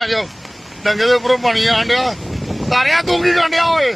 ਜਾਓ ਡੰਗੇ ਦੇ ਉੱਪਰੋਂ ਪਾਣੀ ਆਣ ਡਿਆ। ਤਾਰਿਆ ਤੂੰ ਕੀ ਗੰਡਿਆ ਓਏ?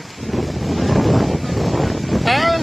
ਹੈ?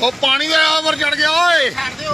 ਉਹ ਪਾਣੀ ਦੇ ਉੱਪਰ ਚੜ ਗਿਆ ਓਏ। ਛੱਡ ਦਿਓ।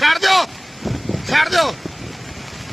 ਛੱਡ ਦਿਓ। ਛੱਡ ਦਿਓ।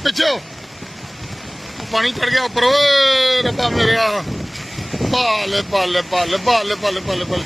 ਪਿੱਛੇ ਪਾਣੀ ਚੜ ਗਿਆ ਉੱਪਰ। ਓਏ ਰੱਬਾ ਮੇਰਿਆ ਪਾਲੇ ਪਾਲੇ ਪਾਲੇ ਪਾਲੇ ਪਾਲੇ ਪਾਲੇ ਪਾਲੇ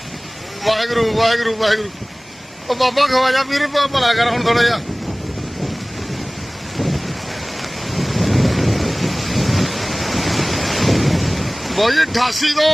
ਵਾਹਿਗੁਰੂ ਵਾਹਿਗੁਰੂ ਵਾਹਿਗੁਰੂ। ਉਹ ਬਾਬਾ ਖਵਾਜਾ ਵੀਰ ਭਲਾ ਕਰ ਹੁਣ ਥੋੜਾ ਜਿਹਾ। ਬੋਈ 88 ਤੋਂ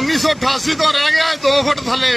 1988 ਤੋਂ ਰਹਿ ਗਿਆ 2 ਫੁੱਟ ਥੱਲੇ।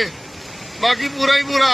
ਬਾਕੀ ਪੂਰਾ ਹੀ ਪੂਰਾ।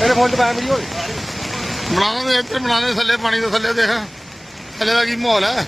ਮੇਰੇ ਫੋਨ 'ਚ ਪਾਇਆ ਵੀਡੀਓ ਬਣਾਉਂਦੇ ਇੱਧਰ ਬਣਾਉਂਦੇ ਥੱਲੇ ਪਾਣੀ ਦੇ ਥੱਲੇ ਦੇਖ। ਥੱਲੇ ਦਾ ਕੀ ਮਾਹੌਲ ਹੈ?